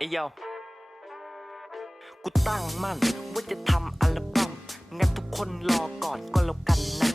ไอ้เยากูตั้งมั่นว่าจะทำอัลบั้มงั้นทุกคนรอก่อนก็แล้วกันนะ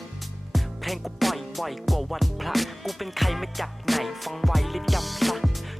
เพลงกูปล่อยบ่อยกว่าวันพระ กูเป็นใครมาจากไหนฟังไว้และจำซะ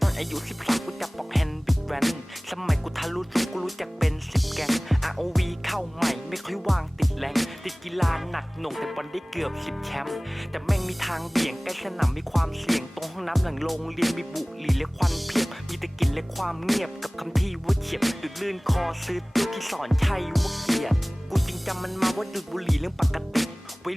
ตอนอายุสิบสามกูจับปอกแบิ๊กแวนสมัยกูทะลุกูรู้จักเป็นสิบแกง ROV เข้าใหม่ไม่ค่อยว่างติดแรง ติดกีฬาหนักหน่วงแต่บอลได้เกือบสิบแชมป์แต่แม่งมีทางเบี่ยงใกล้สนามมีความเสี่ยงตรงห้องน้ำหลังโรงเรียนมีบุหรี่และควันเพียบ มีแต่กลิ่นและความเงียบกับคำที่ว่าเฉียบดึกลื่นคอซื้อตู้ที่สอนใช่ว่าเกียดกูจริงจำมันมาว่าดูดบุหรี่เรื่องปกติ วัย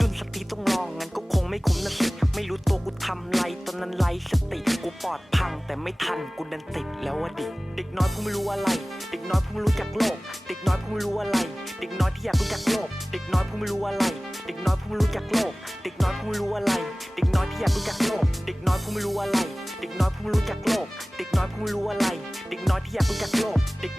รุ่นสติต้องลองงั้นก็คงไม่คุ้มนะสิ ไม่รู้ตัวกูทำไรตอนนั้นไรสติกูปอดพังแต่ไม่ทันกูดันติดแล้วอะดิเด็กน้อยผู้ไม่รู้อะไร เด็กน้อยผู้ไม่รู้จักโลก เด็กน้อยผู้ไม่รู้อะไร เด็กน้อยที่อยากรู้จักโลก เด็กน้อยผู้ไม่รู้อะไร เด็กน้อยผู้ไม่รู้จักโลก เด็กน้อยผู้ไม่รู้อะไร เด็กน้อยที่อยากรู้จักโลก เด็กน้อยผู้ไม่รู้อะไร เด็กน้อยผู้ไม่รู้จักโลก เด็กน้อยผู้ไม่รู้อะไร เด็กน้อยที่อยากรู้จักโลก เด็ก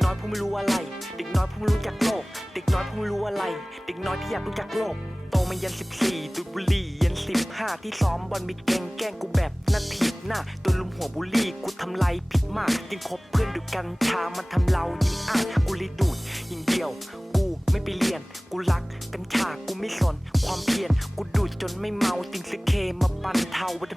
น้อยผู้ไม่รู้อะไร เด็กน้อยผู้ไม่รู้จักโลก เด็กน้อยผู้ไม่รู้อะไร เด็กน้อยที่อยากรู้จักโลก โตมายันสิบสี่ดูดบุหรี่ยันสิบห้าที่ซ้อมบอลมีแกงแกล้งกูแบบนาทีหน้าตัวลุมหัวบุหรี่กูทำไรผิดมากยิ่งคบเพื่อนดูกันชามันทำเรายิ้มอะกูรีดูดอย่างเดียว กูไม่ไปเรียน กูรักกั ชากูไม่สน ความเพียรกูดูดจนไม่เมาติงซ์เคมาปันเทาวันท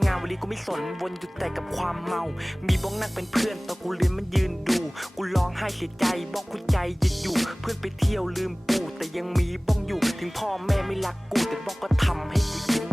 ำงานวันนี้กูไม่สนวนอยู่แต่กับความเมา มีบ้องนั่งเป็นเพื่อนตอนกูเรียนมันยืนดู กูร้องไห้เสียใจบ้องกูใจหยุดอยู่ เพื่อนไปเที่ยวลืมปูแต่ยังมีบ้องอยู่ ถึงพ่อแม่ไม่รักกูแต่บ้องก็ทำให้กูยิ้ม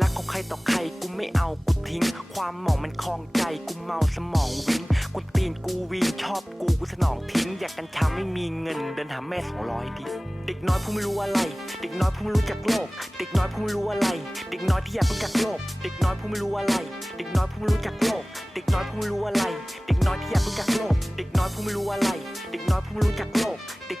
รักของใครต่อใครกูไม่เอากูทิ้ง ความหมองมันคลองใจกูเมาสมองวิ่ง กูตีนกูวีชอบกูกูสนองทิ้ง อยากกัญชาไม่มีเงิน เดินหาแม่สองร้อยดิเด็กน้อยผู้ไม่รู้อะไร เด็กน้อยผู้ไม่รู้จักโลก เด็กน้อยผู้ไม่รู้อะไร เด็กน้อยที่อยากรู้จักโลก เด็กน้อยผู้ไม่รู้อะไร เด็กน้อยผู้ไม่รู้จักโลก เด็กน้อยผู้ไม่รู้อะไร เด็กน้อยที่อยากรู้จักโลก เด็กน้อยผู้ไม่รู้อะไร เด็กน้อยผู้ไม่รู้จักโลก เด็ก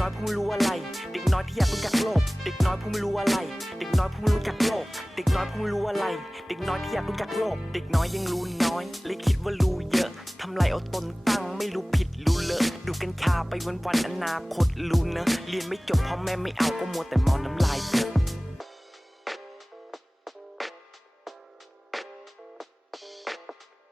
น้อยผู้ไม่รู้อะไร เด็กน้อยที่อยากรู้จักโลก เด็กน้อยผู้ไม่รู้อะไร เด็กน้อยผู้ไม่รู้จักโลก เด็กน้อยผู้ไม่รู้อะไร เด็กน้อยที่อยากรู้จักโลก เด็กน้อยยังรู้น้อยเลยคิดว่ารู้เยอะ ทำไรเอาตนตั้งไม่รู้ผิดรู้เลอะดูกันชาไปวันวันอนาคตรู้เนอะเรียนไม่จบพ่อแม่ไม่เอาก็มัวแต่มองน้ำลายเธอ